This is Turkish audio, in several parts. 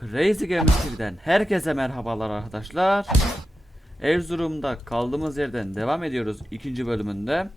Crazy Games TV'den herkese merhabalar arkadaşlar. Erzurum'da kaldığımız yerden devam ediyoruz ikinci bölümünde.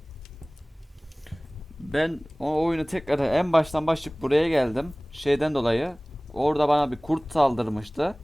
Ben o oyunu tekrar en baştan başlayıp buraya geldim. Şeyden dolayı orada bana bir kurt saldırmıştı.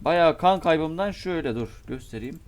Bayağı kan kaybımdan şöyle dur göstereyim.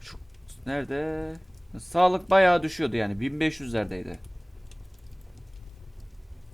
Şu nerede? Sağlık bayağı düşüyordu yani 1500'lerdeydi.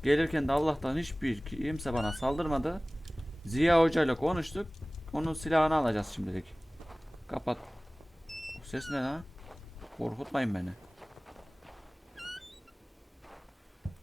Gelirken de Allah'tan hiçbir kimse bana saldırmadı. Ziya Hoca ile konuştuk. Onun silahını alacağız şimdilik. Kapat. Bu ses ne lan? Korkutmayın beni.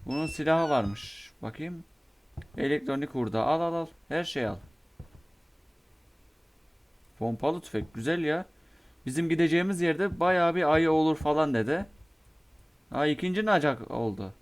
Bunun silahı varmış. Bakayım. Elektronik hurda. Al al al. Her şeyi al. Pompalı tüfek. Güzel ya. Bizim gideceğimiz yerde bayağı bir ayı olur falan dedi. Ha ikinci nacak oldu.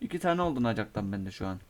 İki tane oldu nacaktan bende şu an.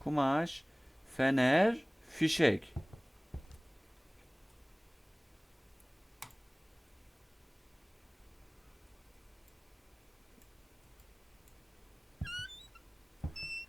Kumaş. Fener, fişek.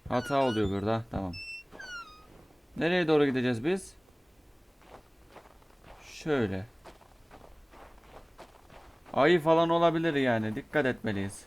Hata oluyor burada. Tamam. Nereye doğru gideceğiz biz? Şöyle. Ayı falan olabilir yani. Dikkat etmeliyiz.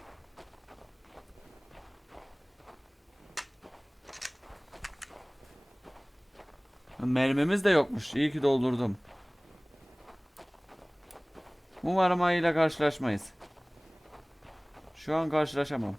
Mermimiz de yokmuş. İyi ki doldurdum. Umarım ayıyla karşılaşmayız. Şu an karşılaşamam.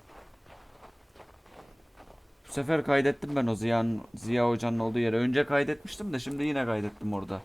Bu sefer kaydettim ben o Ziya'nın Ziya Hoca'nın olduğu yere. Önce kaydetmiştim de şimdi yine kaydettim orada.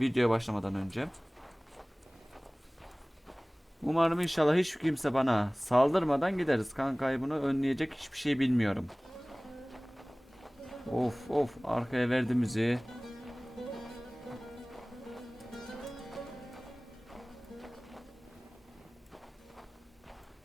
Videoya başlamadan önce. Umarım inşallah hiç kimse bana saldırmadan gideriz. Kan kaybını önleyecek hiçbir şey bilmiyorum. Of of arkaya verdi müziği.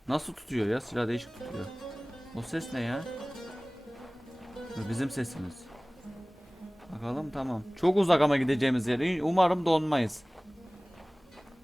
Nasıl tutuyor ya? Silah değişik tutuyor. O ses ne ya? Bizim sesimiz. Bakalım tamam. Çok uzak ama gideceğimiz yer. Umarım donmayız.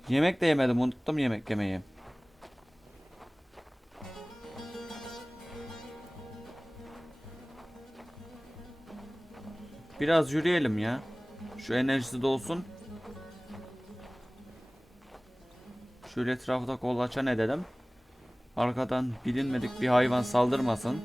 Yemek de yemedim. Unuttum yemek yemeyi. Biraz yürüyelim ya. Şu enerjisi dolsun. Şöyle etrafta kolaçan edelim. Arkadan bilinmedik bir hayvan saldırmasın.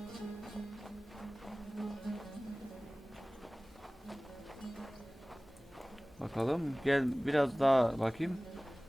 Bakalım. Gel biraz daha bakayım.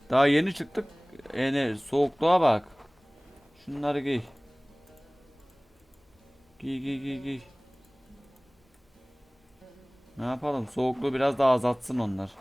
Daha yeni çıktık. Ener soğukluğa bak. Şunları giy. Giy giy giy giy. Ne yapalım? Soğukluğu biraz daha azaltsın onlar.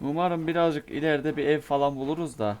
Umarım birazcık ileride bir ev falan buluruz da.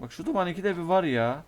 Bak şu duman ikide bir var ya.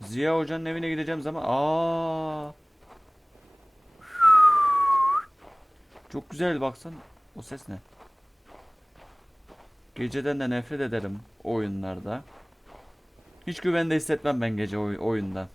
Ziya Hoca'nın evine gideceğim zaman aa. Çok güzel baksan. O ses ne? Geceden de nefret ederim oyunlarda. Hiç güvende hissetmem ben gece oy- oyunda.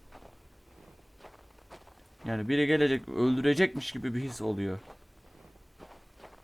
Yani biri gelecek öldürecekmiş gibi bir his oluyor.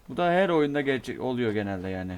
Bu da her oyunda gerçek oluyor genelde yani.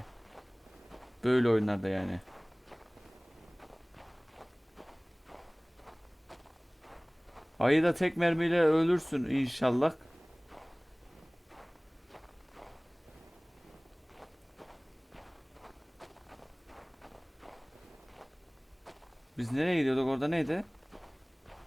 Böyle oyunlarda yani. Ayı da tek mermiyle ölürsün inşallah. Biz nereye gidiyorduk orada neydi?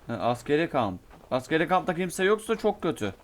Ha, askeri kamp. Askeri kampta kimse yoksa çok kötü.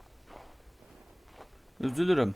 Üzülürüm.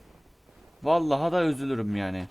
Vallahi da üzülürüm yani.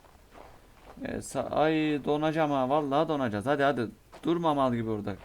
E, ay donacağım ha. Vallahi donacağız. Hadi hadi. Durma mal gibi orada.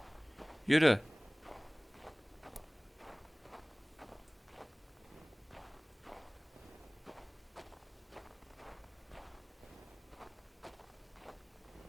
Yürü.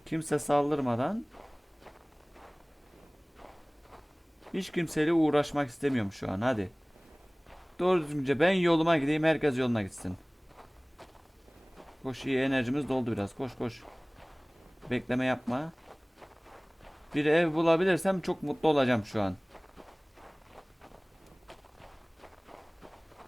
Kimse saldırmadan hiç kimseyle uğraşmak istemiyorum şu an. Hadi. Doğru düzgünce ben yoluma gideyim herkes yoluna gitsin. Koş iyi enerjimiz doldu biraz. Koş koş. Bekleme yapma. Bir ev bulabilirsem çok mutlu olacağım şu an.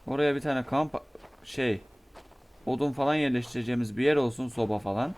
Oraya bir tane kamp şey odun falan yerleştireceğimiz bir yer olsun soba falan.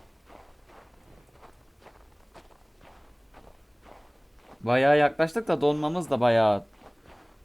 Bayağı yaklaştık da donmamız da bayağı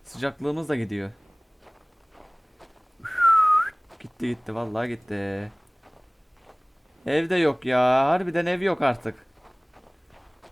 sıcaklığımız da gidiyor. Gitti gitti vallahi gitti. Evde yok ya. Harbiden ev yok artık.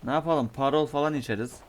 Ne yapalım? Parol falan içeriz.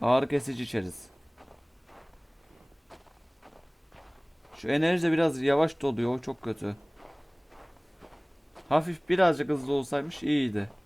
Ağrı kesici içeriz. Şu enerji de biraz yavaş doluyor. O çok kötü. Hafif birazcık hızlı olsaymış iyiydi.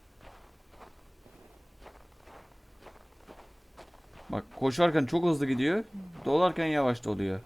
Bak koşarken çok hızlı gidiyor. Dolarken yavaş doluyor.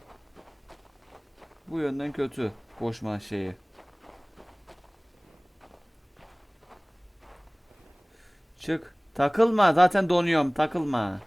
Bu yönden kötü koşma şeyi. Çık. Takılma. Zaten donuyorum. Takılma.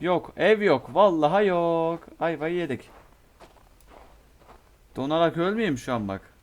Yok. Ev yok. Vallahi yok. Ayvayı yedik. Donarak ölmeyeyim şu an bak.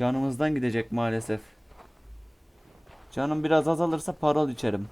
Canımızdan gidecek maalesef. Canım biraz azalırsa parol içerim.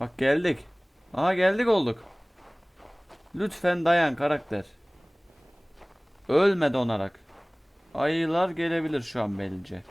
Bak geldik. Aha geldik olduk. Lütfen dayan karakter. Ölme donarak. Ayılar gelebilir şu an bence.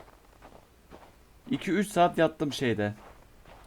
2-3 saat yattım şeyde.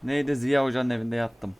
Neydi Ziya Hoca'nın evinde yattım.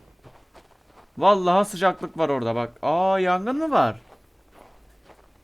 Vallahi sıcaklık var orada bak. Aa yangın mı var?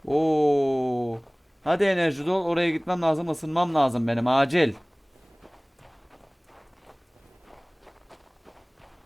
Oo. Hadi enerji dol. Oraya gitmem lazım. ısınmam lazım benim acil.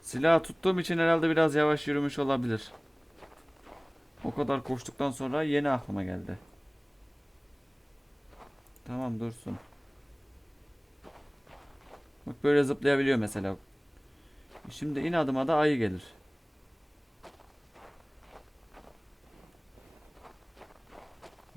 Silah tuttuğum için herhalde biraz yavaş yürümüş olabilir. O kadar koştuktan sonra yeni aklıma geldi. Tamam dursun. Bak böyle zıplayabiliyor mesela. Şimdi in adıma da ayı gelir.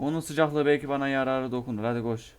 Onun sıcaklığı belki bana yararı dokunur. Hadi koş.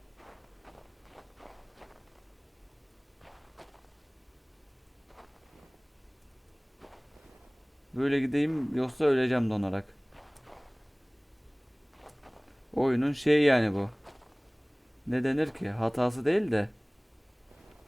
Böyle gideyim yoksa öleceğim donarak. Oyunun şeyi yani bu. Ne denir ki? Hatası değil de.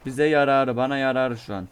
Bize yararı, bana yararı şu an.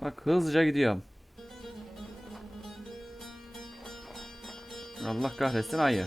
Bak hızlıca gidiyorum. Allah kahretsin ayı.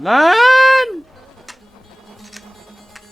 Lan!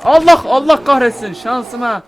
Allah Allah kahretsin şansıma.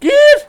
Gir!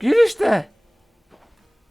Gir işte.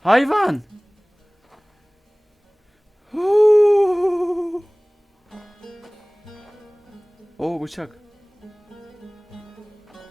Hayvan. Bıçak.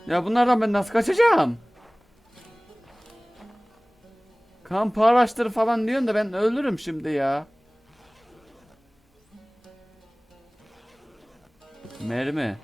Ya bunlardan ben nasıl kaçacağım? Kamp araştır falan diyorsun da ben ölürüm şimdi ya. Mermi.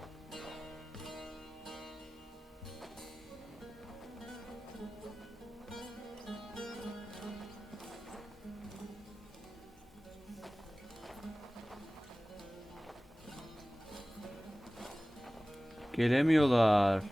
Gelemiyorlar.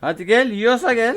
Hadi gel yiyorsa gel.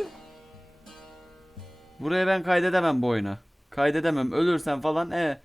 Buraya ben kaydedemem bu oyunu. Kaydedemem. Ölürsen falan e.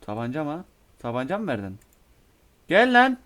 Tabanca mı? Tabanca mı verdin? Gel lan.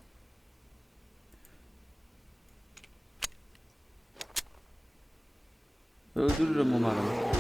Öldürürüm umarım.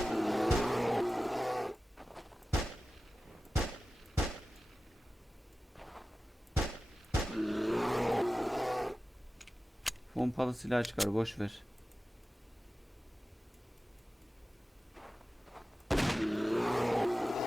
Pompalı silah çıkar boş ver.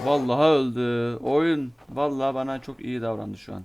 Vallahi öldü. Oyun vallahi bana çok iyi davrandı şu an.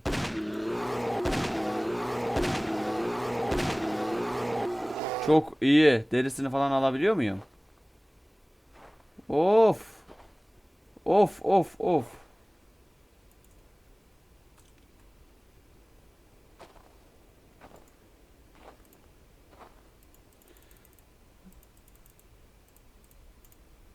Çok iyi. Derisini falan alabiliyor muyum? Of. Of of of.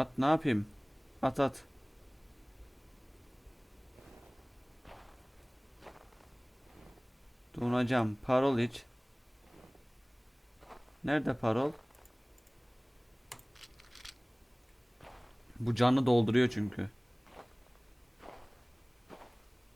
At ne yapayım? At at. Donacağım. Parol iç. Nerede parol? Bu canı dolduruyor çünkü.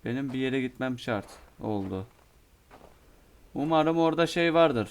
Benim bir yere gitmem şart oldu. Umarım orada şey vardır.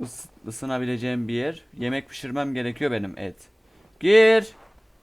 Is ısınabileceğim bir yer. Yemek pişirmem gerekiyor benim et. Gir.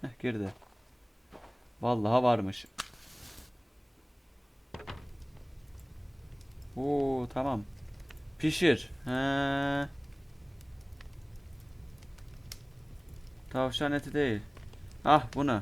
Heh, girdi. Vallahi varmış. Oo tamam. Pişir. He. Tavşan eti değil. Ah bunu.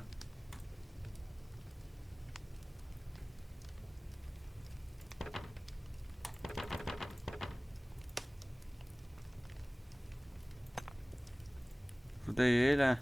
Bu değil ha.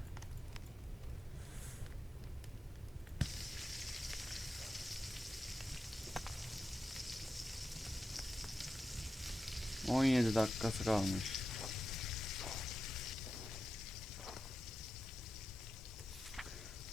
Dakikası kalmış.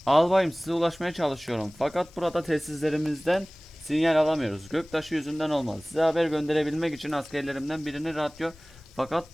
Albayım size ulaşmaya çalışıyorum. Fakat burada tesislerimizden sinyal alamıyoruz. Göktaşı yüzünden olmaz. Size haber gönderebilmek için askerlerimden birini radyo fakat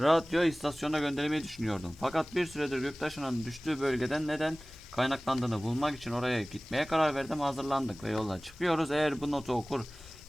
radyo istasyonuna göndermeyi düşünüyordum. Fakat bir süredir göktaşının düştüğü bölgeden neden kaynaklandığını bulmak için oraya gitmeye karar verdim. Hazırlandık ve yola çıkıyoruz. Eğer bu notu okur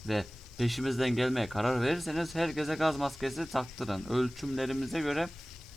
ve peşimizden gelmeye karar verirseniz herkese gaz maskesi taktırın. Ölçümlerimize göre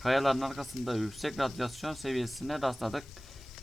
kayaların arkasında yüksek radyasyon seviyesine rastladık.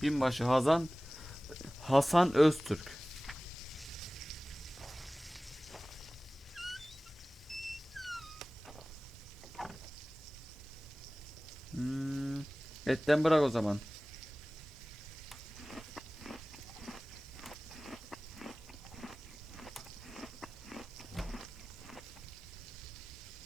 Binbaşı Hazan Hasan Öztürk. Hmm, etten bırak o zaman.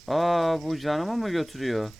Aa canımı mı götürüyor?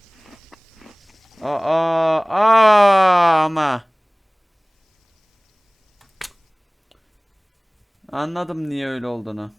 Aa, aa ama. Anladım niye öyle olduğunu.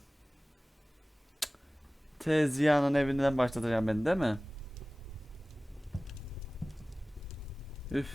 Tezia'nın evinden başlatacağım beni değil mi? Üf.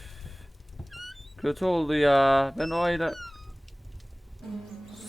Kötü oldu ya. Ben o ayla...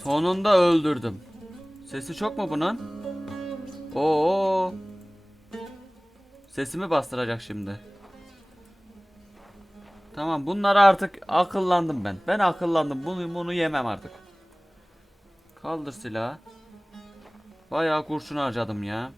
Sonunda öldürdüm. Sesi çok mu bunun? Oo. Sesimi bastıracak şimdi. Tamam bunları artık akıllandım ben. Ben akıllandım. Bunu bunu yemem artık. Kaldır silahı. Bayağı kurşun harcadım ya.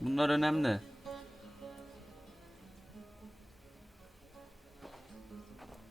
Bunlar önemli.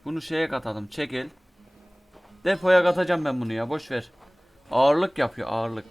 Bunu şeye katalım. Çekil. Depoya katacağım ben bunu ya. Boş ver. Ağırlık yapıyor ağırlık.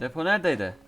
Depo neredeydi?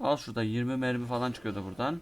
Al şurada 20 mermi falan çıkıyordu buradan.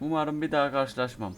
Umarım bir daha karşılaşmam.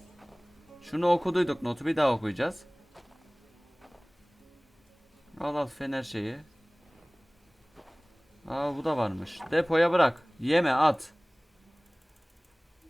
Şunu okuduyduk notu bir daha okuyacağız. Al al fener şeyi. Aa bu da varmış. Depoya bırak. Yeme at.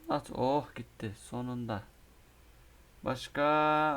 At. Oh gitti sonunda. Başka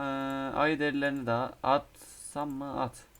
eee, ay derilerini de atsam mı at.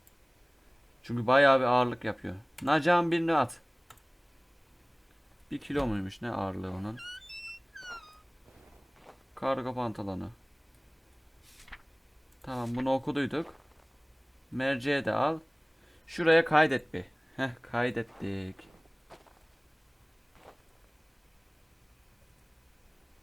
Çünkü bayağı bir ağırlık yapıyor. Nacan birini at. Bir kilo muymuş ne ağırlığı onun? Kargo pantolonu. Tamam bunu okuduyduk. Merceğe de al. Şuraya kaydet bir. Heh kaydettik.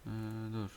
Ee, dur.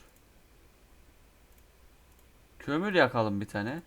Kömür yakalım bir tane.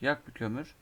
Yak bir kömür.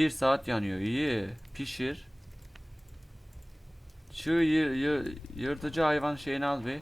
Bir saat yanıyor. İyi. Pişir. Şu yır, yır- yırtıcı hayvan şeyini al bir.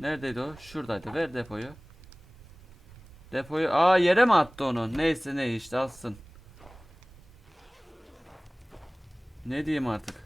Neredeydi o? Şuradaydı. Ver depoyu. Depoyu. Aa yere mi attı onu? Neyse ne işte alsın. Ne diyeyim artık?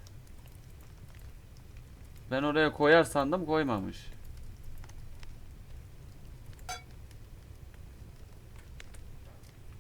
Ben oraya koyar sandım koymamış.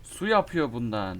Su yapıyor bundan.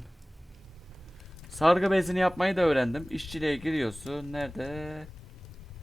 Sargı bezini yapmayı da öğrendim. İşçiliğe giriyorsun. Nerede?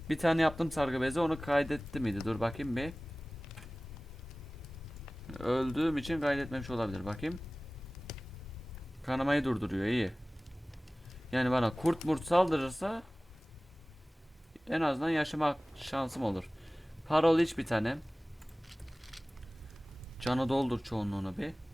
Bir tane yaptım sargı bezi. Onu kaydetti miydi? Dur bakayım bir. Öldüğüm için kaydetmemiş olabilir. Bakayım. Kanamayı durduruyor. iyi. Yani bana kurt murt saldırırsa En azından yaşama şansım olur. Parol iç bir tane. Canı doldur çoğunluğunu bir.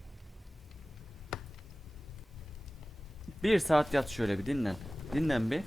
Bir saat yat şöyle bir dinlen. Dinlen bir.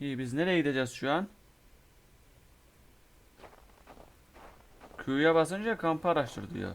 İyi biz nereye gideceğiz şu an? Q'ya basınca kampı araştır diyor.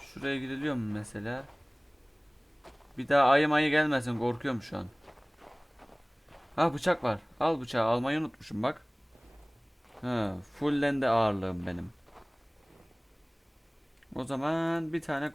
Şuraya gidiliyor mu mesela? Bir daha ayı mayı gelmesin korkuyorum şu an. Ha bıçak var. Al bıçağı almayı unutmuşum bak. Ha, fullendi ağırlığım benim. O zaman bir tane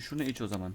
şunu iç o zaman.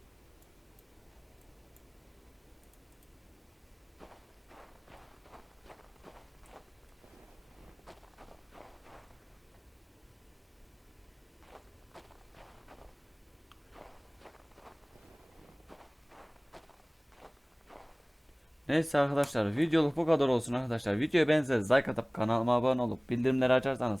Neyse arkadaşlar videoluk bu kadar olsun arkadaşlar. Videoya beğenseniz like atıp kanalıma abone olup bildirimleri açarsanız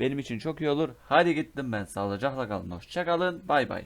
benim için çok iyi olur. Hadi gittim ben sağlıcakla kalın. Hoşçakalın. Bay bay.